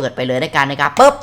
เปิดไปเลยด้วยกันนะครับปุ๊บ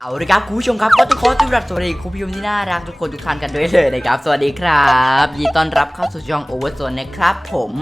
เอาเลยครับคุณผู้ชมครับก็ต้องขอต้อนรับสวัสดีคุณผู้ชมที่น่ารักทุกคนทุกท่านกันด้วยเลยนะครับ สวัสดีครับ ยินดีต้อนรับเข้าสู่ช่องโอเวอร์โซนนะครับผม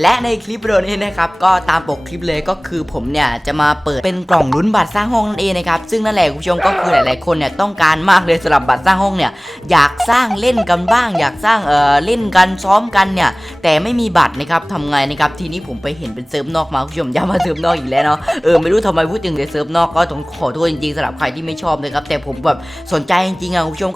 และในคลิปวิดีโอนี้นะครับก็ตามปกคลิปเลยก็คือผมเนี่ยจะมาเปิดเป็นกล่องลุ้นบัตรสร้างห้องนั่นเองนะครับซึ่งนั่นแหละคุณผู้ชมก็คือหลายๆคนเนี่ยต้องการมากเลยสำหรับบัตรสร้างห้องเนี่ยอยากสร้างเล่นกันบ้าง อยากสร้างเอ่อเล่นกันซ้อมกันเนี่ยแต่ไม่มีบัตรนะครับทำไงนะครับทีนี้ผมไปเห็นเป็นเซิร์ฟนอกมาคุณผู้ชมย้ำมาเซิร์ฟนอกอีกแล้วเนาะเออไม่รู้ทำไมพูดถึงแต่เซิร์ฟนอกก็ต้องขอโทษจริงๆสำหรับใครที่ไม่ชอบนะครับแต่ผมแบบสนใจจริงๆอะคุณผู้ชม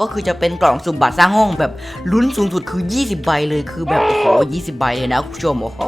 ก็คือจะเป็นกล่องสุ่มบัตรสร้างห้องแบบลุ้นสูงสุดคือ 20 ใบเลยคือแบบโอ้โห20 ใบเลยนะคุณผู้ชมโอ้โห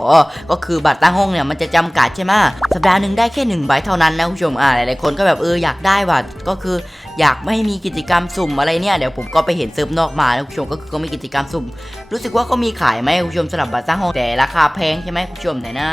ก็คือบัตรตั้งห้องเนี่ยมันจะจำกัดใช่ไหมสัปดาห์หนึ่งได้แค่หนึ่งใบเท่านั้นนะคุณผู้ชมอ่าหลายๆคนก็แบบเอออยากได้บัตรก็คืออยากไม่มีกิจกรรมสุ่มอะไรเนี่ยเดี๋ยวผมก็ไปเห็นเซิร์ฟนอกมานะคุณผู้ชมก็คือก็มีกิจกรรมสุ่ม รู้สึกว่าเขามีขายไหมคุณผู้ชมสำหรับบัตรสร้างห้องแต่ราคาแพงใช่ไหมคุณผู้ชมไหนนะ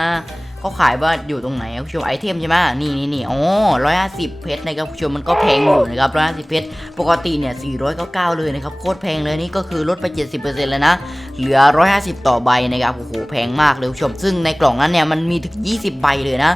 เขาขายว่าอยู่ตรงไหนคุณผู้ชมไอเทมใช่ไหมนี่นี่นี่โอ้ร้อยห้าสิบเพชรนะครับคุณผู้ชมมันก็แพงอยู่นะครับร้อยห้าสิบเพชรปกติเนี่ยสี่ร้อยเก้าเก้าเลยนะครับโคตรแพงเลยนี่ก็คือลดไปเจ็ดสิบเปอร์เซ็นต์แล้วนะเหลือร้อยห้าสิบต่อใบนะครับโอ้โหแพงมากเลยคุณผู้ชมซึ่งในกล่องนั้นเนี่ยมันมีถึงยี่สิบใบเลยนะ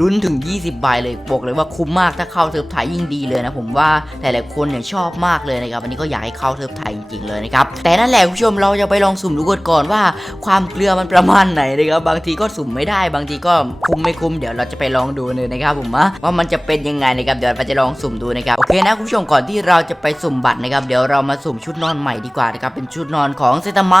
ลุ้นถึง 20 ใบเลยบอกเลยว่าคุ้มมากถ้าเข้าเซิร์ฟไทยยิ่งดีเลยนะผมว่าหลายๆคนเนี่ยชอบมากเลยนะครับวันนี้ก็อยากให้เข้าเซิร์ฟไทยจริงๆเลยนะครับแต่นั่นแหละคุณผู้ชมเราจะไปลองสุ่มดูก,ก่อนว่า ความเกลือมันประมาณไหนนะครับบางทีก็สุ่มไม่ได้ บางทีก็คุ้มไม่คุ้มเดี๋ยวเราจะไปลองดูเลยนะครับผมว่าว่ามันจะเป็นยังไงนะครับเดี๋ยวเราจะลองสุ่มดูนะครับโอเคนะคุณผู้ชมก่อนที่เราจะไปสุ่มบัตรนะครับเดี๋ยวเรามาสุ่มชุดนอนใหม่ดีกว่านะครับเป็นชุดนอนของเซตามะ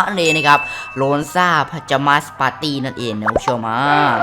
เองนะครับโลนซ่าพัจมัสปาร์ตี้นั่นเองนะคุณผู้ชมอ่า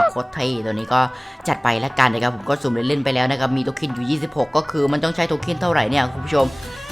โคตรเท่ตัวนี้ก็จัดไปแล้วกันนะครับผมก็สุ่มเล่นๆไปแล้วนะครับมีโทเค็นอยู่ 26 ก็คือมันต้องใช้โทเค็นเท่าไหร่เนี่ยคุณผู้ชม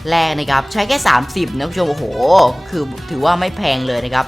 แรกนะครับใช้แค่ 30นะคุณผู้ชมโอ้โห คือถือว่าไม่แพงเลยนะครับ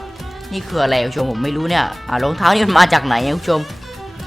นี่คืออะไรคุณผู้ชมผมไม่รู้เนี่ยอ่ารองเท้านี่มันมาจากไหนคุณผู้ชม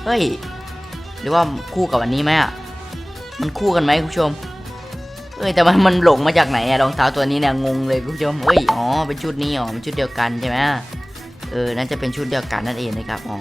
เฮ้ยหรือว่าคู่กับอันนี้ไหมอะมันคู่กันไหมคุณผู้ชมเอ้ยแต่มันมันหลงมาจากไหนอะรองเท้าตัวนี้เนี่ยงงเลยคุณผู้ชมเอ้ยอ๋อเป็นชุดนี้อ๋อเป็นชุดเดียวกันใช่ไหมเออน่าจะเป็นชุดเดียวกันนั่นเองนะครับอ๋อ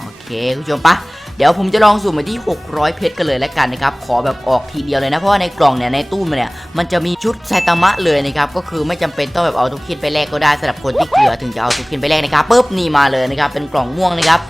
โอเคคุณผู้ชมปะ เดี๋ยวผมจะลองสุ่มไปที่ 600 เพชรกันเลยแล้วกันนะครับ ขอแบบออกทีเดียวเลยนะ เพราะว่าในกล่องเนี่ยในตู้มันเนี่ย มันจะมีชุดไซตามะเลยนะครับ ก็คือไม่จำเป็นต้องแบบเอาทุกคินไปแลกก็ได้สำหรับคนที่เกลือถึงจะเอาทุกคินไปแลกนะครับปุ๊บนี่มาเลยนะครับ เป็นกล่องม่วงนะครับ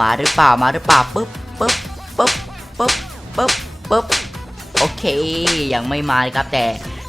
มาหรือเปล่า มาหรือเปล่าปุ๊บปุ๊บปุ๊บปุ๊บปุ๊บปุ๊บโอเค ยังไม่มาเลยครับแต่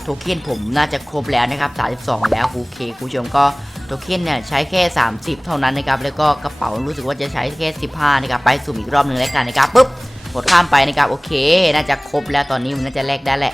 โทเค็นผมน่าจะครบแล้วนะครับ32 แล้วโอเคคุณผู้ชมก็โทเค็นเนี่ยใช้แค่ 30 เท่านั้นนะครับแล้วก็กระเป๋ารู้สึกว่าจะใช้แค่ 15นะครับไปสุ่มอีกรอบหนึ่งแล้วกันนะครับปุ๊บกดข้ามไปนะครับโอเค น่าจะครบแล้วตอนนี้มันน่าจะแลกได้แหละ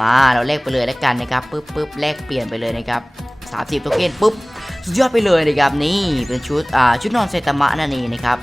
มาเราแลกไปเลยแล้วกันนะครับปุ๊บปุ๊บแลกเปลี่ยนไปเลยนะครับ30 โทเค็นปุ๊บสุดยอดไปเลยนะครับนี่เป็นชุดอ่าชุดนอนไซตามะนั่นเองนะครับ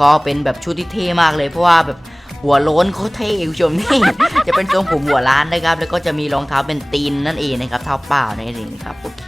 ก็เป็นแบบชุดที่เท่มากเลยเพราะว่าแบบ หัวโล้นโคตรเท่คุณผู้ชมนี่ จะเป็นทรงผมหัวล้านนะครับ แล้วก็จะมีรองเท้าเป็นตีนนั่นเองนะครับเท้าเปล่านั่นเองนะครับโอเค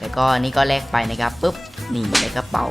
แล้วก็นี่ก็แลกไปนะครับปุ๊บนี่ในกระเป๋า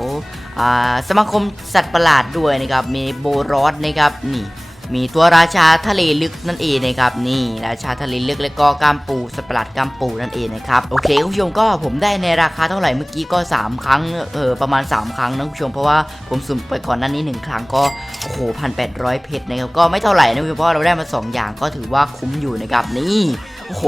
อ่าสมาคมสัตว์ประหลาดด้วยนะครับมีโบรอสนะครับนี่ มีตัวราชาทะเลลึกนั่นเองนะครับนี่ราชาทะเลลึกและก็กามปูสประหลาดกามปูนั่นเองนะครับโอเคคุณผู้ชมก็ผมได้ในราคาเท่าไหร่เมื่อกี้ก็ 3 ครั้งเออประมาณ 3 ครั้งนะคุณผู้ชมเพราะว่าผมสุ่มไปก่อนนั้นนี้ 1 ครั้งก็โอ้โหพันแปดร้อยเพชรนะครับก็ไม่เท่าไหร่นะคุณผู้ชมเพราะเราได้มา 2 อย่างก็ถือว่าคุ้มอยู่นะครับนี่ โอ้โห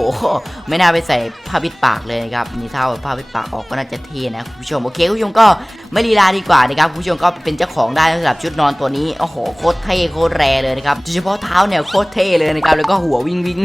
ไม่น่าไปใส่ผ้าปิดปากเลยนะครับนี่ถ้าผ้าปิดปากออกก็น่าจะเท่นะคุณผู้ชมโอเคคุณผู้ชมก็ไม่ลีลาดีกว่านะครับคุณผู้ชมก็เป็นเจ้าของได้สำหรับชุดนอนตัวนี้โอ้โหโคตรเท่โคตรแรเลยนะครับโดยเฉพาะเท้าเนี่ยโคตรเท่เลยนะครับแล้วก็หัววิ่งวิ่ง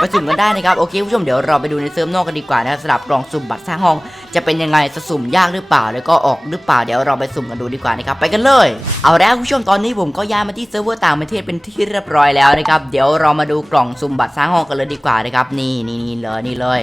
มาสุ่มกันได้นะครับโอเคผู้ชมเดี๋ยวเราไปดูในเซิร์ฟนอกกันดีกว่านะครับสำหรับกล่องสุ่มบัตรสร้างห้อง จะเป็นยังไงจะสุ่มยากหรือเปล่า แล้วก็ออกหรือเปล่าเดี๋ยวเราไปสุ่มกันดูดีกว่านะครับไปกันเลย เอาแล้วผู้ชมตอนนี้ผมก็ย้ายมาที่เซิร์ฟเวอร์ต่างประเทศเป็นที่เรียบร้อยแล้วนะครับเดี๋ยวเรามาดูกล่องสุ่มบัตรสร้างห้องกันเลยดีกว่านะครับนี่นี่นี่เลยนี่เลย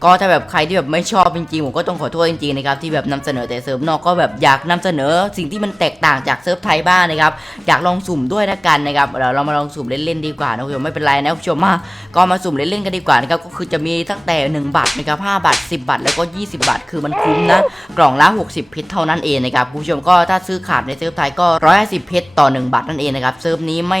ก็ถ้าแบบใครที่แบบไม่ชอบจริงๆผมก็ต้องขอโทษจริงๆนะครับที่แบบนำเสนอแต่เซิร์ฟนอกก็แบบอยากนำเสนอสิ่งที่มันแตกต่างจากเซิร์ฟไทยบ้างนะครับอยากลองสุ่มด้วยนะกันนะครับเดี๋ยวเรามาลองสุ่มเล่นๆดีกว่านะคุณผู้ชมไม่เป็นไรนะคุณผู้ชมมาก็มาสุ่มเล่นๆกันดีกว่านะครับก็คือจะมีตั้งแต่ 1 บาทนะครับ5บาท 10 บาท แล้วก็ 20 บาท คือมันคุ้มนะกล่องละ 60 เพชรเท่านั้นเองนะครับคุณผู้ชมก็ถ้าซื้อขาดในเซิร์ฟไทยก็ 150 เพชรต่อ 1 บาทนั่นเองนะครับเซิร์ฟนี้ไม่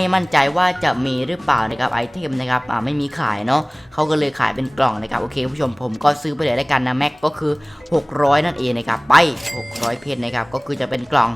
มั่นใจว่าจะมีหรือเปล่านะครับไอเทมนะครับอ่าไม่มีขายเนาะเขาก็เลยขายเป็นกล่องนะครับโอเคคุณผู้ชมผมผมก็ซื้อไปเลยแล้วกันนะแม็กก็คือ 600 นั่นเองนะครับไป 600 เพชรนะครับก็คือจะเป็นกล่อง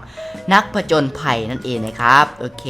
นักผจญภัยนั่นเองนะครับโอเค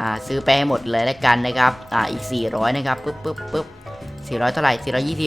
อ่าซื้อไปให้หมดเลยแล้วกันนะครับอ่าอีก 400 นะครับปึ๊บปึ๊บปึ๊บ400 เท่าไหร่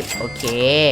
420 โอเค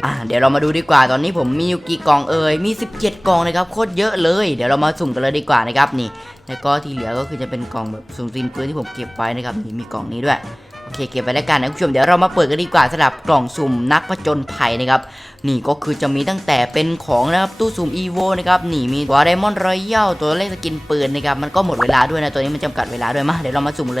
อะเดี๋ยวเรามาดูดีกว่า ตอนนี้ผมมีอยู่กี่กล่องเอ่ย มี 17 กล่องนะครับ โคตรเยอะเลย เดี๋ยวเรามาสุ่มกันเลยดีกว่านะครับ นี่ แล้วก็ที่เหลือก็คือจะเป็นกล่องแบบสุ่มซินปืนที่ผมเก็บไว้นะครับ นี่มีกล่องนี้ด้วย โอเคเก็บไว้แล้วกันนะคุณผู้ชมเดี๋ยวเรามาเปิดกันดีกว่าสำหรับกล่องสุ่มนักผจญภัยนะครับนี่ก็คือจะมีตั้งแต่เป็นของนะครับตู้สุ่ม EVO นะครับนี่มีตัวไดมอนด์รอยัลตัวเลขสกินปืนนะครับมันก็หมดเวลาด้วยนะตัวนี้มันจำกัดเวลาด้วยมาเดี๋ยวเรามาสุ่มเล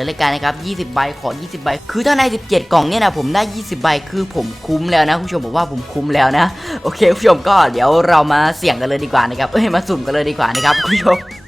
ยเลยกันนะครับ20ใบขอ 20ใบคือถ้าใน 17 กล่องเนี่ยนะผมได้ 20ใบคือผมคุ้มแล้วนะคุณผู้ชมบอกว่าผมคุ้มแล้วนะโอเคคุณผู้ชมก็เดี๋ยวเรามาเสี่ยงกันเลยดีกว่านะครับเอ้ยมาสุ่มกันเลยดีกว่านะครับคุณผู้ชม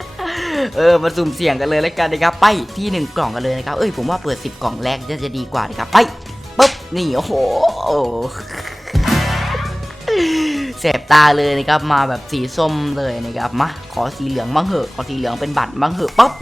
เออมาสุ่มเสี่ยงกันเลยแล้วกันนะครับไปที่หนึ่งกล่องกันเลยนะครับเอ้ยผมว่าเปิด 10 กล่องแรกจะจะดีกว่านะครับไปปุ๊บนี่โอ้โหแสบตาเลยนะครับมาแบบสีส้มเลยนะครับมาขอสีเหลืองบ้างเหอะขอสีเหลืองเป็นบัตรบ้างเหอะปั๊บ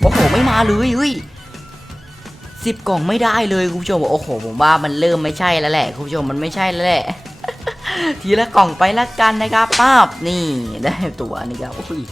โอ้โหไม่มาเลยเฮ้ยสิบกล่องไม่ได้เลยคุณผู้ชมโอ้โหผมว่ามันเริ่มไม่ใช่แล้วแหละคุณผู้ชมมันไม่ใช่แล้วแหละทีละกล่องไปละกันนะครับป้าบนี่ได้ตัวนี่ครับอุ้ย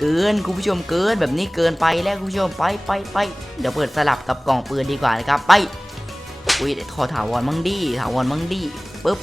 เกินคุณผู้ชมเกินแบบนี้เกินไปแล้วคุณผู้ชมไปไปไปเดี๋ยวเปิดสลับกับกล่องปืนดีกว่านะครับไปอุ้ยขอถาวรมั่งดีถาวรมั่งดีปึ๊บ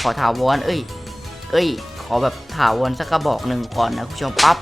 ขอถาวรเอ้ย เอ้ย ขอแบบถาวรสักกระบอกหนึ่งก่อนนะคุณผู้ชมปั๊บ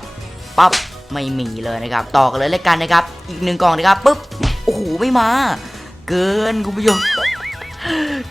ปั๊บไม่มีเลยนะครับ ต่อกันเลยแล้วกันนะครับ อีกหนึ่งกล่องนะครับปุ๊บโอ้โหไม่มา เกินคุณผู้ชม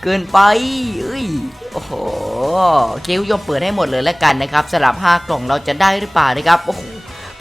เกินไปเอ้ยโอ้โหเคคุณผู้ชมเปิดให้หมดเลยแล้วกันนะครับสำหรับ5กล่องเราจะได้หรือเปล่านะครับโอ้โห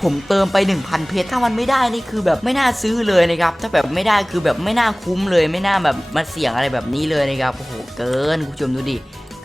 ผมเติมไป 1,000 เพชรถ้ามันไม่ได้นี่คือแบบไม่น่าซื้อเลยนะครับถ้าแบบไม่ได้คือแบบไม่น่าคุ้มเลย ไม่น่าแบบมาเสี่ยงอะไรแบบนี้เลยนะครับโอ้โหเกินคุณผู้ชมดูดิ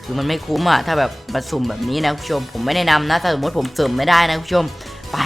คือมันไม่คุ้มอะถ้าแบบมาสุ่มแบบนี้นะคุณผู้ชมผมไม่แนะนำนะถ้าสมมติผมเสริมไม่ได้นะคุณผู้ชมไป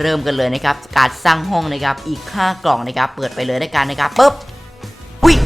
เริ่มกันเลยนะครับการสร้างห้องนะครับอีก 5 กล่องนะครับเปิดไปเลยได้กันนะครับปุ๊บอุ้ย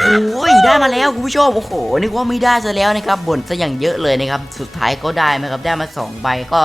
โอ้ยได้มาแล้วคุณผู้ชมโอ้โหนึกว่าไม่ได้ซะแล้วนะครับบ่นซะอย่างเยอะเลยนะครับสุดท้ายก็ได้ไหมครับได้มา 2 ใบก็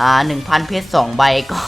อ่าหนึ่งพันเพชรสองใบก็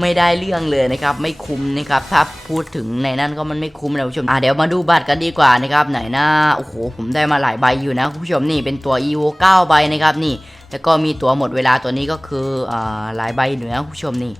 ไม่ได้เรื่องเลยนะครับ ไม่คุ้มนะครับถ้าพูดถึงในนั้นก็มันไม่คุ้มนะคุณผู้ชมอ่าเดี๋ยวมาดูบัตรกันดีกว่านะครับไหนหน้าโอ้โหผมได้มาหลายใบอยู่นะคุณผู้ชมนี่เป็นตัว EVO 9ใบนะครับนี่แล้วก็มีตัวหมดเวลาตัวนี้ก็คืออ่าหลายใบอยู่นะคุณผู้ชมนี่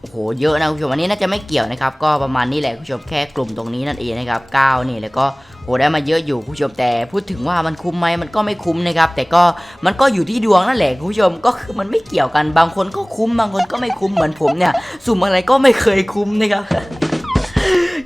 โอ้โหเยอะนะคุณผู้ชมอันนี้น่าจะไม่เกี่ยวนะครับ ก็ประมาณนี้แหละคุณผู้ชมแค่กลุ่มตรงนี้นั่นเองนะครับ9นี่แล้วก็ โหได้มาเยอะอยู่คุณผู้ชมแต่พูดถึงว่ามันคุ้มไหมมันก็ไม่คุ้มนะครับ แต่ก็มันก็อยู่ที่ดวงนั่นแหละคุณผู้ชมก็คือมันไม่เกี่ยวกันบางคนก็คุ้มบางคนก็ไม่คุ้มเหมือนผมเนี่ยสุ่มอะไรก็ไม่เคยคุ้มนะครับ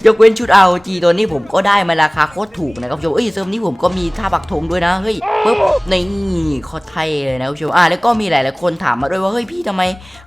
ยกเว้นชุด ROG ตัวนี้ผมก็ได้มาราคาโคตรถูกนะครับคุณผู้ชมเอ้ยเซิร์ฟนี้ผมก็มีท่าปักธงด้วยนะเฮ้ยปุ๊บนี่โคตรไทยเลยนะคุณผู้ชมอะแล้วก็มีหลายๆคนถามมาด้วยว่าเฮ้ยพี่ทำไม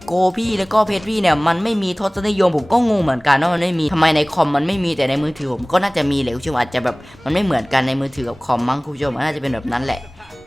โกพี่แล้วก็เพจพี่เนี่ยมันไม่มีทศนิยมผมก็งงเหมือนกันว่ามันไม่มีทำไมในคอมมันไม่มีแต่ในมือถือผมก็น่าจะมีแหละคุณผู้ชมอาจจะแบบมันไม่เหมือนกันในมือถือกับคอมมั้งคุณผู้ชมมันน่าจะเป็นแบบนั้นแหละ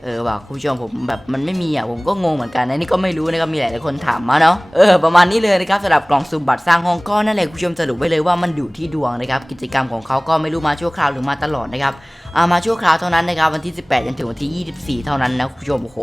เออว่ะคุณผู้ชมผมแบบมันไม่มีอะผมก็งงเหมือนกันนะนี่ก็ไม่รู้นะครับมีหลายๆคนถามมาเนาะเออประมาณนี้เลยนะครับสำหรับกล่องสุ่มบัตรสร้างห้องก็นั่นแหละคุณผู้ชมสรุปไว้เลยว่ามันอยู่ที่ดวงนะครับกิจกรรมของเขาก็ไม่รู้มาชั่วคราวหรือมาตลอดนะครับอามาชั่วคราวเท่านั้นนะครับวันที่ 18จนถึงวันที่ 24 เท่านั้นนะคุณผู้ชมโอ้โห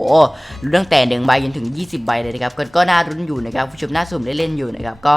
รู้ตั้งแต่หนึ่งใบจนถึง 20 ใบเลยนะครับก็ก็น่ารุ้นอยู่นะครับคุณผู้ชมน่าสุ่มเล่นๆอยู่นะครับก็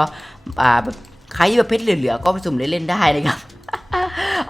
อ่าแบบใครที่แบบเพชรเหลือๆก็ไปสุ่มเล่นๆได้นะครับ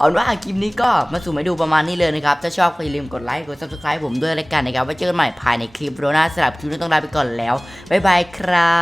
เอาเป็นว่าคลิปนี้ก็มาสู่มาดูประมาณนี้เลยนะครับ ถ้าชอบก็อย่าลืมกดไลค์ กด subscribe ผมด้วยแล้วกันนะครับ ไว้เจอกันใหม่ภายในคลิปโรนาสำหรับคลิปนี้ต้องลาไปก่อนแล้ว บ๊ายบายครั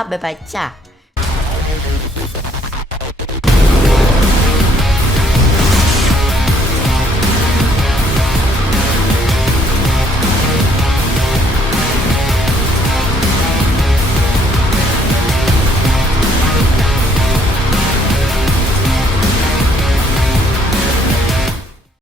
บ บ๊ายบายจ้า